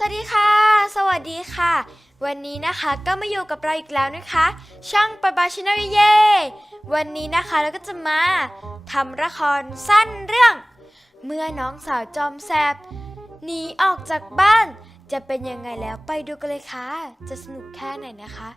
สวัสดีค่ะ สวัสดีค่ะ วันนี้นะคะก็มาอยู่กับเราอีกแล้วนะคะ ช่างปบาชินาเย่วันนี้นะคะเราก็จะมาทำละครสั้นเรื่อง เมื่อน้องสาวจอมแสบหนีออกจากบ้าน จะเป็นยังไงแล้วไปดูกันเลยค่ะ จะสนุกแค่ไหนนะคะ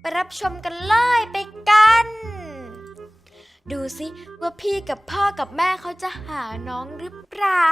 ไปรับชมกันเลยไปกัน ดูสิว่าพี่กับพ่อกับแม่เขาจะหาน้องหรือเปล่า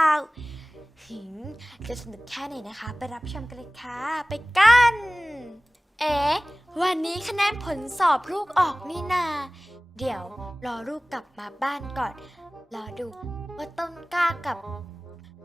หิงจะสนุกแค่ไหนนะคะ ไปรับชมกันเลยค่ะ ไปกัน เอ๊ะ วันนี้คะแนนผลสอบลูกออกนี่นา เดี๋ยวรอลูกกลับมาบ้านก่อน รอดูว่าต้นกล้ากับ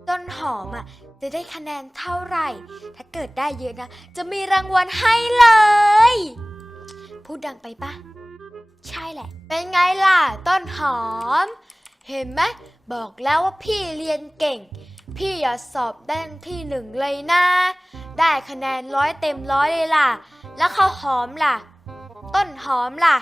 ต้นหอมอะจะได้คะแนนเท่าไหร่ ถ้าเกิดได้เยอะนะ จะมีรางวัลให้เลย พูดดังไปปะใช่แหละ เป็นไงล่ะ ต้นหอม เห็นไหมบอกแล้วว่าพี่เรียนเก่ง พี่อย่าสอบได้ที่หนึ่งเลยนะ ได้คะแนนร้อยเต็มร้อยเลยล่ะ แล้วข้าวหอมล่ะ ต้นหอมล่ะ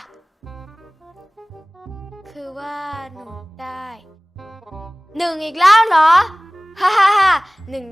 คือว่าหนูได้หนึ่งอีกแล้วเหรอ ฮ่าฮ่าฮ่าหนึ่ง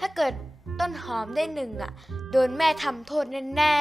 ถ้าเกิดต้นหอมได้หนึ่งอะ โดนแม่ทำโทษแน่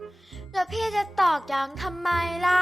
ๆแล้วพี่จะตอกย้ำทำไมล่ะ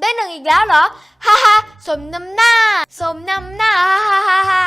ได้หนึ่งอีกแล้วเหรอ ฮ่าฮ่าสมน้ำหน้า สมน้ำหน้า ฮ่าฮ่าฮ่าฮ่า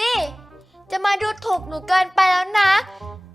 นี่ จะมาดูถูกหนูเกินไปแล้วนะ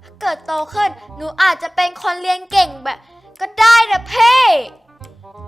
ถ้าเกิดโตขึ้นหนูอาจจะเป็นคนเรียนเก่งแบบ ก็ได้นะเพ่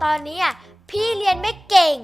ตอนนี้อะพี่เรียนไม่เก่ง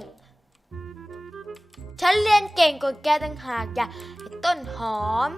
ฉันเรียนเก่งกว่าแกต่างหากอย่าไอ้ต้นหอม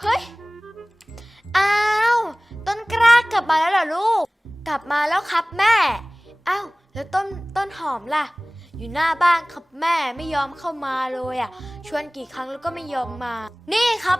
เฮ้ย อ้าว ต้นกล้ากลับมาแล้วเหรอลูก กลับมาแล้วครับแม่ อ้าว แล้วต้นต้นหอมล่ะ อยู่หน้าบ้านครับแม่ไม่ยอมเข้ามาเลยอะ ชวนกี่ครั้งแล้วก็ไม่ยอมมา นี่ครับ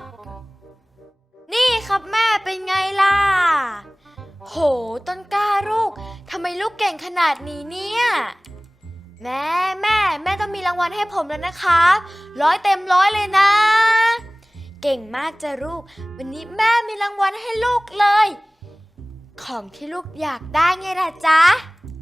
นี่ครับแม่เป็นไงล่ะ โหต้นกล้าลูกทำไมลูกเก่งขนาดนี้เนี่ยแม่แม่แม่ต้องมีรางวัลให้ผมแล้วนะคะร้อยเต็มร้อยเลยนะ เก่งมากจ้ะลูก วันนี้แม่มีรางวัลให้ลูกเลย ของที่ลูกอยากได้ไงล่ะจ๊ะ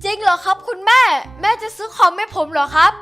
จริงเหรอครับคุณแม่ แม่จะซื้อของให้ผมเหรอครับ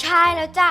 ใช่แล้วจ้ะ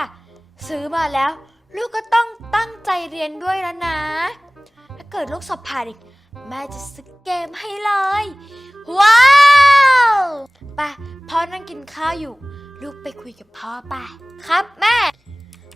ซื้อมาแล้ว ลูกก็ต้องตั้งใจเรียนด้วยแล้วนะ ถ้าเกิดลูกสอบผ่านอีก แม่จะซื้อเกมให้เลย ว้าวไปพ่อนั่งกินข้าวอยู่ ลูกไปคุยกับพ่อไปครับแม่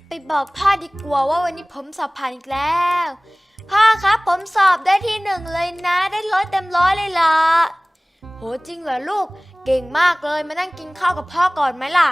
ไปบอกพ่อดีกว่าว่าวันนี้ผมสอบผ่านอีกแล้ว พ่อครับผมสอบได้ที่หนึ่งเลยนะ ได้ร้อยเต็มร้อยเลยล่ะโหจริงเหรอลูก เก่งมากเลยมานั่งกินข้าวกับพ่อก่อนไหมล่ะ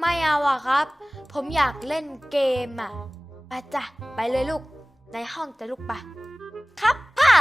ไม่เอาอะครับ ผมอยากเล่นเกมอะไปจ้ะไปเลยลูก ในห้องจะลูกปะครับพ่อ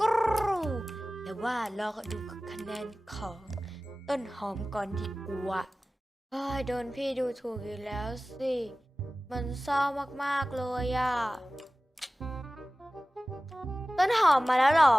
กรูแต่ว่าราก็ดูคะแนนของต้นหอมก่อนดีกว่าเอ้ยโดนพี่ดูถูกอีกแล้วสิ มันเศร้ามากๆเลยอะต้นหอมมาแล้วหรอ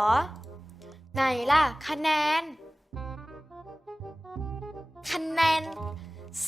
ไหนล่ะ คะแนน คะแนน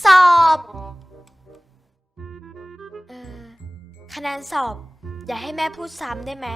สอบเออคะแนนสอบ อย่าให้แม่พูดซ้ำได้ไหม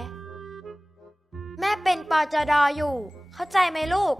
แม่เป็นปจดออยู่ เข้าใจไหมลูก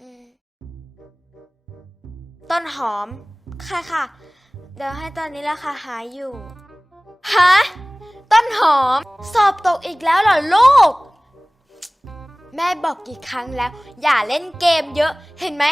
อืมต้นหอม ค่ะค่ะ เดี๋ยวให้ตอนนี้ราคาหายอยู่ ฮะ ต้นหอม สอบตกอีกแล้วเหรอลูก แม่บอกกี่ครั้งแล้ว อย่าเล่นเกมเยอะเห็นไหม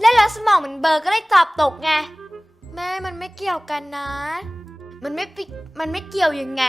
เล่นแล้วสมองมันเบลอก็เลยสอบตกไง แม่มันไม่เกี่ยวกันนะ มันไม่ปิมันไม่เกี่ยวยังไง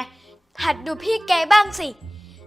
หัดดูพี่แกบ้างสิ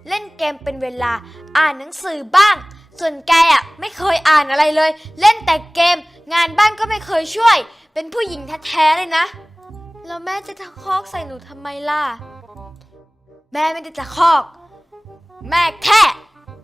เล่นเกมเป็นเวลาอ่านหนังสือบ้าง ส่วนแกอะไม่เคยอ่านอะไรเลย เล่นแต่เกม งานบ้านก็ไม่เคยช่วย เป็นผู้หญิงแท้ๆเลยนะแล้วแม่จะตะคอกใส่หนูทำไมล่ะ แม่ไม่ได้จะคอก แม่แค่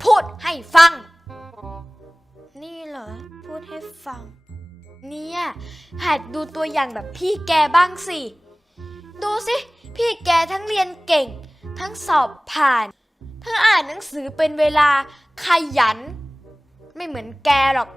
พูดให้ฟัง นี่เหรอ พูดให้ฟัง เนี่ยหัดดูตัวอย่างแบบพี่แกบ้างสิ ดูสิ พี่แกทั้งเรียนเก่ง ทั้งสอบผ่าน ทั้งอ่านหนังสือเป็นเวลาขยัน ไม่เหมือนแกหรอก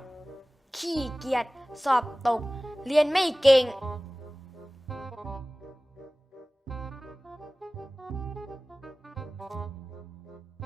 ขี้เกียจสอบตก เรียนไม่เก่ง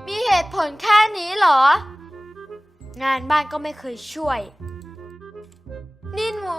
มีเหตุผลแค่นี้เหรอ งานบ้านก็ไม่เคยช่วย นี่หนู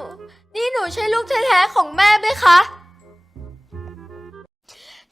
นี่หนูใช่ลูกแท้ๆของแม่ไหมคะ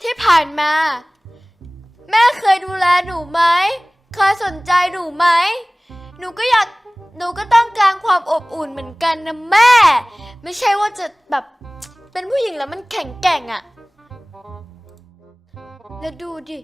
ที่ผ่านมา แม่เคยดูแลหนูไหม เคยสนใจหนูไหม หนูก็อยาก หนูก็ต้องการความอบอุ่นเหมือนกันนะแม่ ไม่ใช่ว่าจะแบบเป็นผู้หญิงแล้วมันแข็งแกร่งอะแล้วดูดิ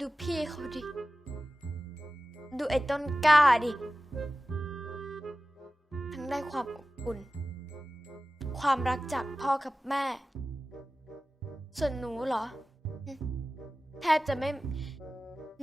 ดูพี่เขาดิ ดูไอ้ต้นกล้าดิ ทั้งได้ความอบอุ่น ความรักจากพ่อกับแม่ ส่วนหนูเหรอ แทบจะไม่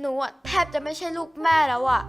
หนูอะแทบจะไม่ใช่ลูกแม่แล้วอะ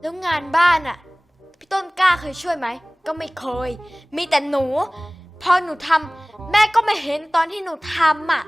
แล้วงานบ้านอะพี่ต้นกล้าเคยช่วยไหม ก็ไม่เคย มีแต่หนู พอหนูทำแม่ก็ไม่เห็นตอนที่หนูทำอะ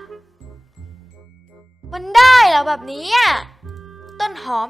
มันได้เหรอแบบนี้อะ ต้นหอม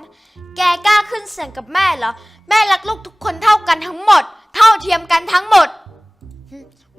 แกกล้าขึ้นเสียงกับแม่เหรอ แม่รักลูกทุกคนเท่ากันทั้งหมด เท่าเทียมกันทั้งหมด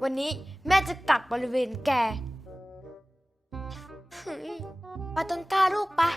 วันนี้แม่จะกักบริเวณแกไปต้นกล้าลูกไปะ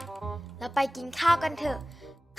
เราไปกินข้าวกันเถอะ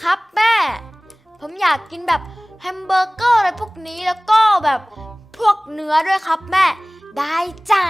ครับแม่ ผมอยากกินแบบแฮมเบอร์เกอร์อะไรพวกนี้แล้วก็แบบพวกเนื้อด้วยครับแม่ ได้จ้า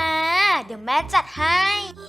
เดี๋ยวแม่จัดให้ โห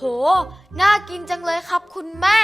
น่ากินจังเลยครับคุณแม่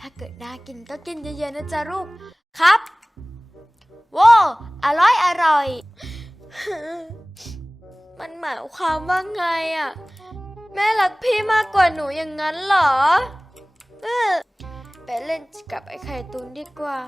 ถ้าเกิดน่ากินก็กินเยอะๆนะจ๊ะลูก ครับว้าอร่อยอร่อย มันหมายความว่าไงอะ แม่รักพี่มากกว่าหนูอย่างนั้นเหรอเออไปเล่นกับไอ้ไข่ตุนดีกว่า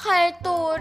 ไข่ตุน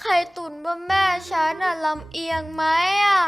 ไข่ตุนว่าแม่ฉันน่ะลำเอียงไหมอะ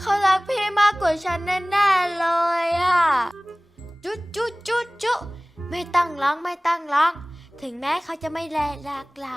เขารักพี่มากกว่าฉันแน่ๆเลยอะจุดจุดจุดจุด ไม่ตั้งร้องไม่ตั้งร้อง ถึงแม้เขาจะไม่แลรักเรา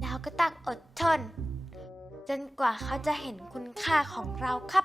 เราก็ต้องอดทน จนกว่าเขาจะเห็นคุณค่าของเราครับ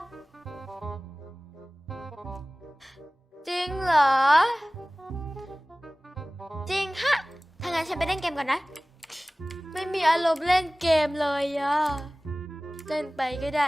จริงเหรอ จริงฮะถ้างั้นฉันไปเล่นเกมก่อนนะ ไม่มีอารมณ์เล่นเกมเลยอะเล่นไปก็ได้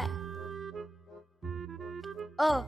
เออ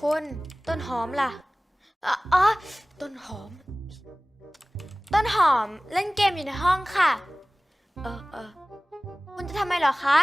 คุณต้นหอมล่ะ อ๋อต้นหอม ต้นหอมเล่นเกมอยู่ในห้องค่ะ เออเออคุณจะทำไมเหรอคะ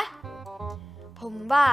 ผมว่า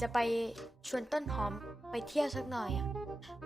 จะไปชวนต้นหอมไปเที่ยวสักหน่อยอะ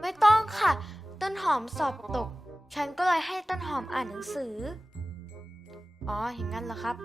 ไม่ต้องค่ะ ต้นหอมสอบตก ฉันก็เลยให้ต้นหอมอ่านหนังสือ อ๋ออย่างนั้นเหรอครับ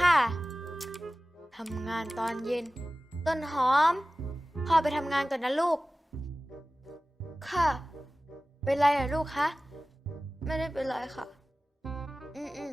ค่ะทำงานตอนเย็น ต้นหอม พ่อไปทำงานก่อนนะลูก ค่ะ เป็นไรอะลูกคะไม่ได้เป็นไรค่ะ อืมอืม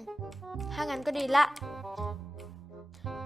ถ้างั้นก็ดีละ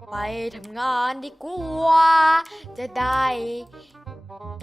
ไปทำงานดีกว่า จะได้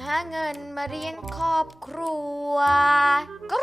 หาเงินมาเลี้ยงครอบครัวก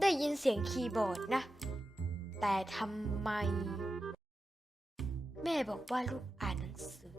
ได้ยินเสียงคีย์บอร์ดนะ แต่ทำไม แม่บอกว่าลูกอ่านหนังสือ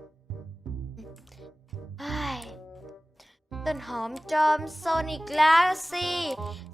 ไอ้ ต้นหอมจอมโซนอีกแล้วสิ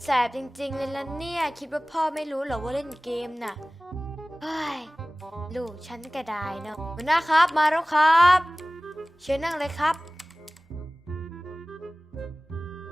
แสบจริงๆเลยละเนี่ย คิดว่าพ่อไม่รู้เหรอว่าเล่นเกมน่ะเฮ้ยลูกฉันก็ได้เนาะหัวหน้าครับมาแล้วครับ เชิญนั่งเลยครับ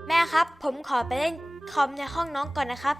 แม่ครับ ผมขอไปเล่นคอมในห้องน้องก่อนนะครับ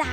จ้า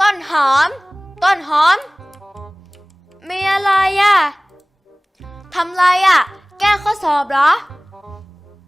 ต้นหอม ต้นหอม มีอะไรอะทำไรอะแก้ข้อสอบเหรอ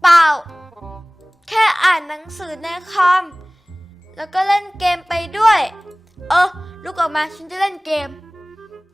เปล่า แค่อ่านหนังสือในคอม แล้วก็เล่นเกมไปด้วย เออ ลุกออกมาฉันจะเล่นเกม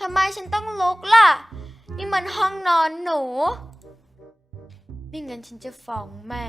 ทำไมฉันต้องลุกล่ะ นี่มันห้องนอนหนู ไม่งั้นฉันจะฟ้องแม่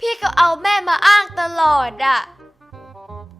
พี่ก็เอาแม่มาอ้างตลอดอะ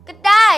ก็ได้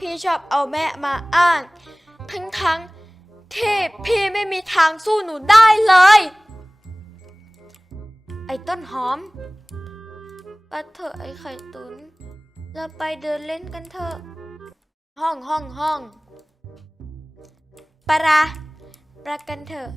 พี่ชอบเอาแม่มาอ้างทั้งทั้งๆที่พี่ไม่มีทางสู้หนูได้เลย ไอ้ต้นหอมไปเถอะไอ้ไข่ตุน เราไปเดินเล่นกันเถอะ ห้องห้องห้องปะราปรากันเถอะ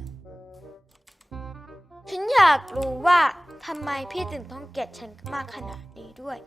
ฉันอยากรู้ว่าทำไมพี่ถึงต้องเกลียดฉันมากขนาดนี้ด้วย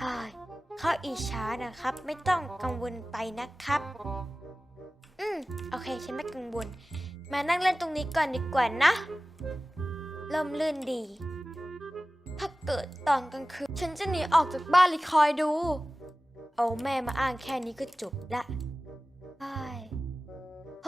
เฮ้ย เขาอิจฉานะครับ ไม่ต้องกังวลไปนะครับ อืมโอเคฉันไม่กังวล มานั่งเล่นตรงนี้ก่อนดีกว่านะลมลื่นดี ถ้าเกิดตอนกลางคืนฉันจะหนีออกจากบ้านเลยคอยดู เอาแม่มาอ้างแค่นี้ก็จบละใช่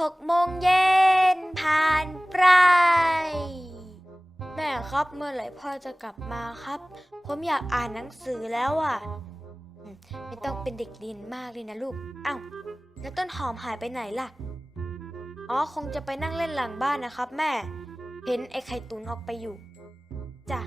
หกโมงเย็นผ่านไปแม่ครับเมื่อไหร่พ่อจะกลับมาครับ ผมอยากอ่านหนังสือแล้วอะ ไม่ต้องเป็นเด็กดีนมากเลยนะลูกอ้าวแล้วต้นหอมหายไปไหนล่ะ อ๋อคงจะไปนั่งเล่นหลังบ้านนะครับ แม่ เห็นไอ้ไข่ตุนออกไปอยู่ จ้ะ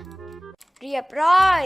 เรียบร้อย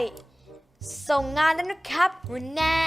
ส่งงานแล้วนะครับหัวหน้า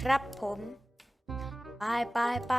ครับผม ไปไปไป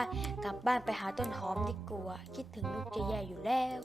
กลับบ้านไปหาต้นหอมดีกว่า คิดถึงลูกจะแย่อยู่แล้ว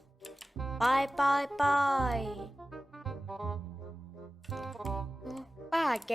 ไปไปไป ป้าแก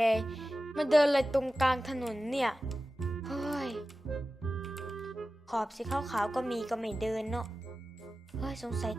มาเดินอะไรตรงกลางถนนเนี่ยเฮ้ยขอบสีขาวๆก็มีก็ไม่เดินเนาะเฮ้ยสงสัย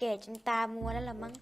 แก่จนตามัวแล้วละมั้ง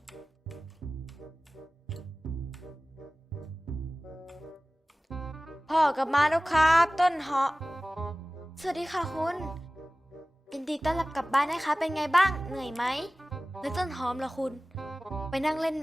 พ่อกลับมาแล้วครับ ต้นเหาะสวัสดีค่ะคุณยินดีต้อนรับกลับบ้านนะคะ เป็นไงบ้างเหนื่อยไหมแล้วต้นหอมล่ะคุณ ไปนั่งเล่น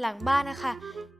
หลังบ้านนะคะ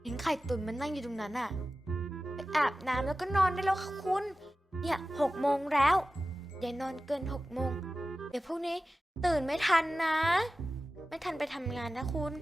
เห็นไข่ตุ่นมันนั่งอยู่ตรงนั้นอะไปอาบน้ำแล้วก็นอนได้แล้วค่ะคุณ เนี่ยหกโมงแล้ว อย่านอนเกินหกโมง เดี๋ยวพรุ่งนี้ตื่นไม่ทันนะ ไม่ทันไปทำงานนะคุณ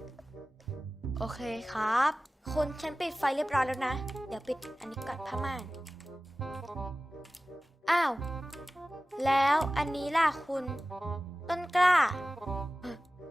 โอเคครับ คุณฉันปิดไฟเรียบร้อยแล้วนะ เดี๋ยวปิดอันนี้ก่อนผ้าม่าน อ้าว แล้วอันนี้ล่ะคุณ ต้นกล้า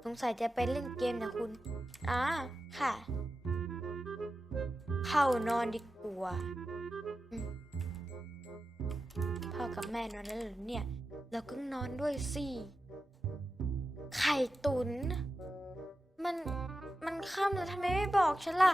สงสัยจะไปเล่นเกมนะคุณ อ่า ค่ะ เข้านอนดีกว่าพ่อกับแม่นอนแล้วเหรอเนี่ย เราก็นอนด้วยสิไข่ตุน มันมันค่ำแล้วทำไมไม่บอกฉันล่ะ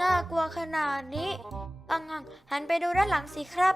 น่ากลัวขนาดนี้ตังหังหันไปดูด้านหลังสิครับ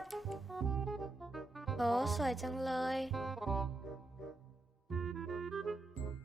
โอ้สวยจังเลย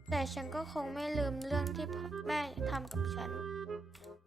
แต่ฉันก็คงไม่ลืมเรื่องที่แม่ทำกับฉัน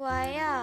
ไว้อะ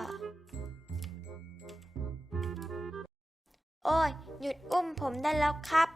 โอ้ย หยุดอุ้มผมได้แล้วครับ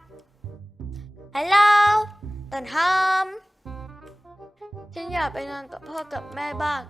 ฮัลโหล ต้นหอม ฉันอยากไปนอนกับพ่อกับแม่บ้าง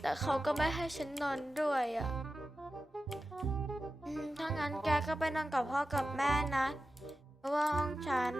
แต่เขาก็ไม่ให้ฉันนอนด้วยอะถ้างั้นแกก็ไปนอนกับพ่อกับแม่นะ เพราะว่าห้องฉัน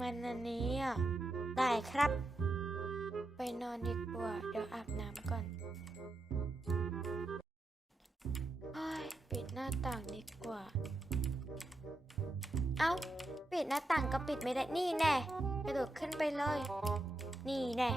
มันอันนี้อะ ได้ครับ ไปนอนดีกว่า เดี๋ยวอาบน้ำก่อน ปิดหน้าต่างดีกว่า เอ้า ปิดหน้าต่างก็ปิดไม่ได้ นี่แน่ กระโดดขึ้นไปเลย นี่แน่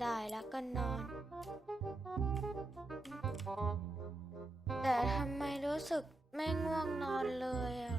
ได้แล้วก็นอน แต่ทำไมรู้สึกไม่ง่วงนอนเลยอะ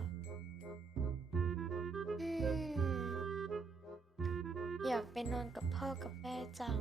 อยากไปนอนกับพ่อกับแม่จัง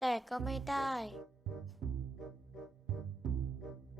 แต่ก็ไม่ได้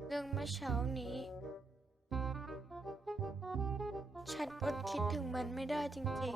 เรื่องเมื่อเช้านี้ ฉันอดคิดถึงมันไม่ได้จริง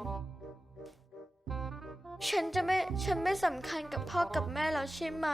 ๆ ฉันจะไม่ ฉันไม่สำคัญกับพ่อกับแม่แล้วใช่ไหม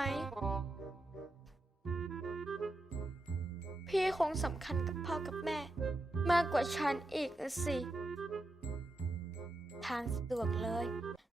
พี่คงสำคัญกับพ่อกับแม่ มากกว่าฉันอีกนะสิ ทางสะดวกเลย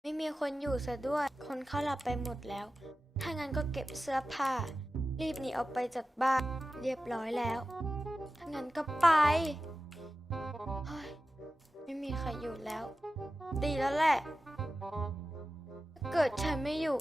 ไม่มีคนอยู่ซะด้วย คนเขาหลับไปหมดแล้ว ถ้างั้นก็เก็บเสื้อผ้า รีบหนีออกไปจากบ้าน เรียบร้อยแล้ว ถ้างั้นก็ไปเฮ้ยไม่มีใครอยู่แล้ว ดีแล้วแหละถ้าเกิดฉันไม่อยู่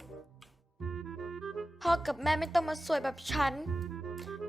พ่อกับแม่ไม่ต้องมาสวยแบบฉัน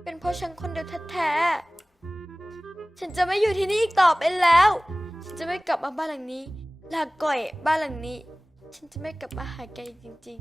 เป็นเพราะฉันคนเดียวแท้ๆ ฉันจะไม่อยู่ที่นี่อีกต่อไปแล้ว ฉันจะไม่กลับมาบ้านหลังนี้ ลาก่อยบ้านหลังนี้ ฉันจะไม่กลับมาหาแกจริง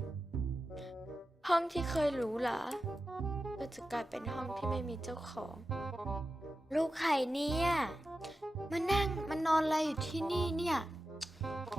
ๆ ห้องที่เคยหรูหรา ก็จะกลายเป็นห้องที่ไม่มีเจ้าของ ลูกไข่เนี่ยมานั่งมานอนอะไรอยู่ที่นี่เนี่ย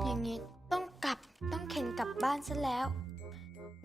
อย่างนี้ต้องกลับต้องเข็นกลับบ้านซะแล้ว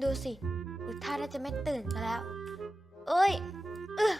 ดูสิดูท่าน่าจะไม่ตื่นซะแล้ว เอ้ยเออ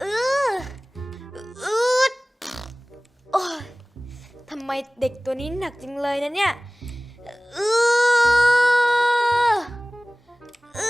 เออเออโอ้ยทำไมเด็กตัวนี้หนักจังเลยนะเนี่ยเออเอ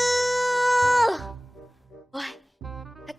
อ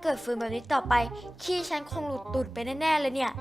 เกิดฝืนแบบนี้ต่อไป ขี้ฉันคงหลุดตุดไปแน่ๆเลยเนี่ย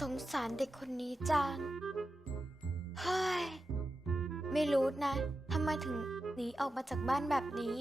สงสารเด็กคนนี้จังเฮ้ย ไม่รู้นะทำไมถึงหนีออกมาจากบ้านแบบนี้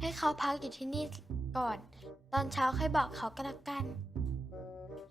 ให้เขาพักอยู่ที่นี่ก่อน ตอนเช้าค่อยบอกเขาก็แล้วกัน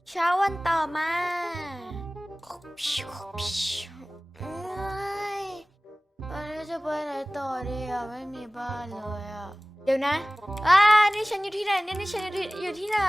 เช้าวันต่อมา จะไปไหนต่อดีอะไม่มีบ้านเลยอะ เดี๋ยวนะอ่านี่ฉันอยู่ที่ไหนเนี่ยนี่ฉันอยู่ที่อยู่ที่ไหน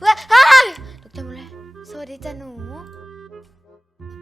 เว้ยอ้ายตกใจหมดเลยสวัสดีจ้ะหนู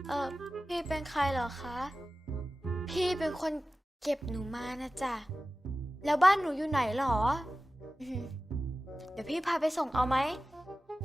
เออพี่เป็นใครเหรอคะ พี่เป็นคนเก็บหนูมานะจ๊ะ แล้วบ้านหนูอยู่ไหนเหรออื้อหือเดี๋ยวพี่พาไปส่งเอาไหม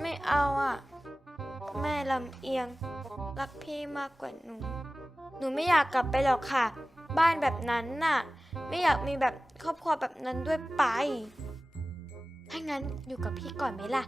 ไม่เอาอะ แม่ลำเอียง รักพี่มากกว่าหนู หนูไม่อยากกลับไปหรอกค่ะ บ้านแบบนั้นน่ะ ไม่อยากมีแบบครอบครัวแบบนั้นด้วยไป ถ้างั้นอยู่กับพี่ก่อนไหมล่ะ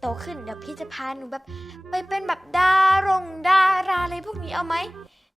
โตขึ้นเดี๋ยวพี่จะพาหนูแบบ ไปเป็นแบบดารงดาราอะไรพวกนี้เอาไหม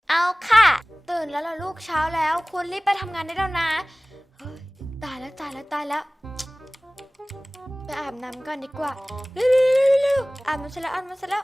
เอาค่ะ ตื่นแล้วล่ะลูกเช้าแล้วคุณรีบไปทำงานได้แล้วนะเฮ้ยตายแล้วตายแล้วตายแล้ว ไปอาบน้ำก่อนดีกว่าเร็วๆๆๆอาบน้ำเสร็จแล้วอาบน้ำเสร็จแล้ว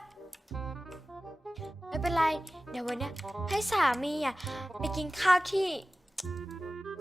เป็นไร เดี๋ยววันเนี้ยให้สามีอะไปกินข้าวที่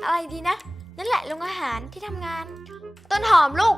อะไรดีนะ นั่นแหละโรงอาหารที่ทำงาน ต้นหอมลูก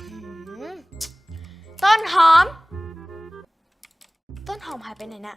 หืมต้นหอม ต้นหอมหายไปไหนน่ะ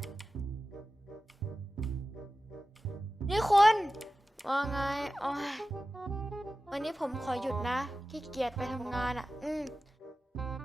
นี่คุณว่าไงโอ้ยวันนี้ผมขอหยุดนะขี้เกียจไปทำงานอะ อืม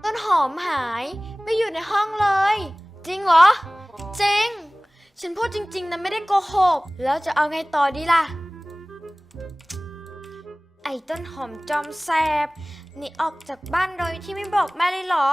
ต้นหอมหาย ไม่อยู่ในห้องเลย จริงเหรอ จริง ฉันพูดจริง ๆนะไม่ได้โกหก แล้วจะเอาไงต่อดีล่ะ ไอ้ต้นหอมจอมแสบหนีออกจากบ้านโดยที่ไม่บอกแม่เลยเหรอ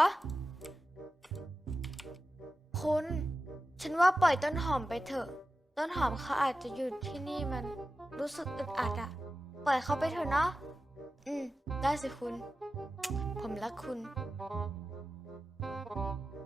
คุณ ฉันว่าปล่อยต้นหอมไปเถอะ ต้นหอมเขาอาจจะอยู่ที่นี่มัน รู้สึกอึดอัดอะปล่อยเขาไปเถอะเนาะ อืม ได้สิคุณ ผมรักคุณ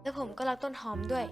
และผมก็รักต้นหอมด้วย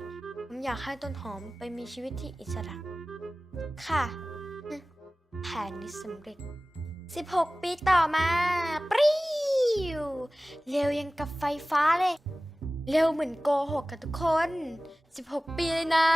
ผมอยากให้ต้นหอมไปมีชีวิตที่อิสระ ค่ะ แผนนี้สำเร็จ 16 ปีต่อมา ปริ้วเร็วยังกับไฟฟ้าเลย เร็วเหมือนโกหกกับทุกคน 16 ปีเลยนะ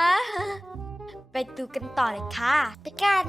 ไปดูกันต่อเลยค่ะ ไปกัน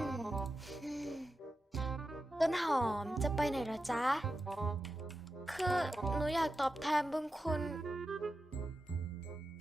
ต้นหอมจะไปไหนเหรอจ๊ะ คือหนูอยากตอบแทนบุญคุณ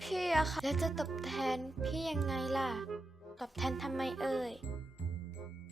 พี่อะค่ะ แล้วจะตอบแทนพี่ยังไงล่ะ ตอบแทนทำไมเอ่ย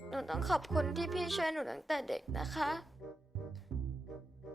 หนูต้องขอบคุณที่พี่ช่วยหนูตั้งแต่เด็กนะคะ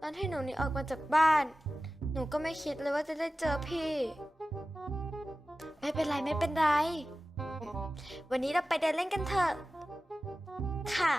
ตอนที่หนูหนีออกมาจากบ้าน หนูก็ไม่คิดเลยว่าจะได้เจอพี่ ไม่เป็นไรไม่เป็นไร วันนี้เราไปเดินเล่นกันเถอะ ค่ะ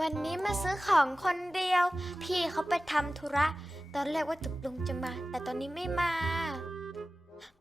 วันนี้มาซื้อของคนเดียว พี่เขาไปทำธุระ ตอนแรกว่าตกลงจะมา แต่ตอนนี้ไม่มา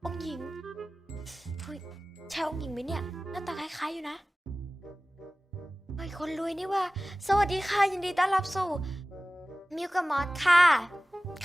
องหญิงเฮ้ยใช่องหญิงไหมเนี่ยหน้าตาคล้ายๆอยู่นะเฮ้ยคนรวยนี่ว่า สวัสดีค่ะยินดีต้อนรับสู่มิวกับมอสค่ะ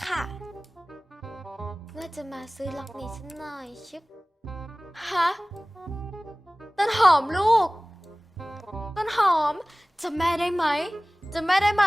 ค่ะว่าจะมาซื้อล็อกนี้สักหน่อยชึบฮะต้นหอมลูก ต้นหอมจะแม่ได้ไหมจะแม่ได้ไหม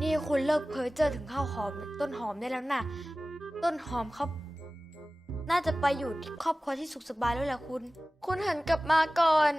นี่คุณเลิกเพ้อเจอถึงข้าวหอม ต้นหอมได้แล้วน่ะ ต้นหอมเขา น่าจะไปอยู่ที่ครอบครัวที่สุขสบายแล้วแหละคุณ คุณหันกลับมาก่อน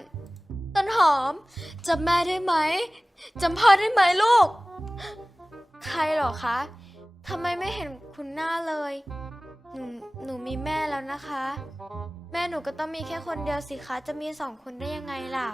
ต้นหอมจำแม่ได้ไหมจำพ่อได้ไหมลูก ใครหรอคะทำไมไม่เห็นคุณหน้าเลย หนูหนูมีแม่แล้วนะคะ แม่หนูก็ต้องมีแค่คนเดียวสิคะ จะมีสองคนได้ยังไงล่ะ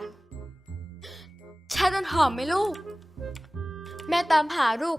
ใช่ต้นหอมไหมลูก แม่ตามหาลูก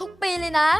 ทุกปีเลยนะ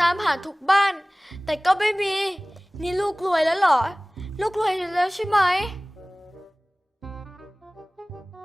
ตามหาทุกบ้าน แต่ก็ไม่มี นี่ลูกรวยแล้วเหรอ ลูกรวยแล้วใช่ไหม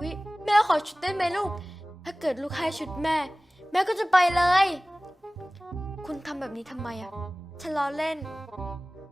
วิแม่ขอชุดได้ไหมลูก ถ้าเกิดลูกให้ชุดแม่ แม่ก็จะไปเลย คุณทำแบบนี้ทำไมอะฉันล้อเล่น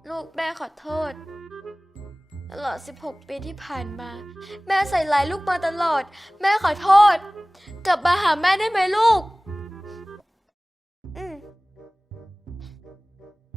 ลูกแม่ขอโทษ ตลอด 16 ปีที่ผ่านมา แม่ใส่ร้ายลูกมาตลอด แม่ขอโทษ กลับมาหาแม่ได้ไหมลูก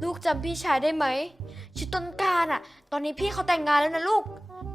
ลูกจำพี่ชายได้ไหมชื่อต้นการอะตอนนี้พี่เขาแต่งงานแล้วนะลูก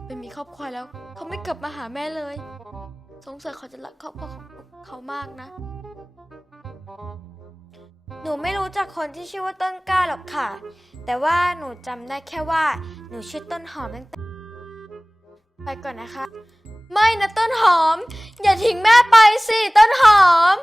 ไปมีครอบครัวแล้ว เขาไม่กลับมาหาแม่เลย สงสัยเขาจะรักครอบครัวของเขามากนะ หนูไม่รู้จักคนที่ชื่อว่าต้นกล้าหรอกค่ะ แต่ว่าหนูจำได้แค่ว่า หนูชื่อต้นหอมตั้งแต่ไปก่อนนะคะ ไม่นะต้นหอม อย่าทิ้งแม่ไปสิต้นหอม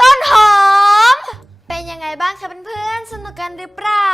ต้นหอม เป็นยังไงบ้างคะเพื่อนๆ สนุกกันหรือเปล่า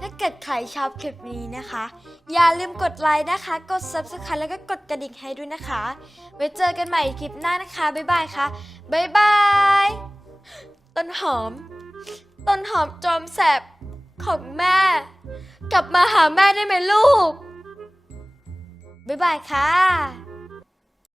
ถ้าเกิดใครชอบคลิปนี้นะคะ อย่าลืมกดไลค์นะคะ กด subscribe แล้วก็กดกระดิ่งให้ด้วยนะคะ ไว้เจอกันใหม่คลิปหน้านะคะ บ๊ายบายค่ะ บ๊ายบาย ต้นหอม ต้นหอมจอมแสบของแม่ กลับมาหาแม่ได้ไหมลูก บ๊ายบายค่ะ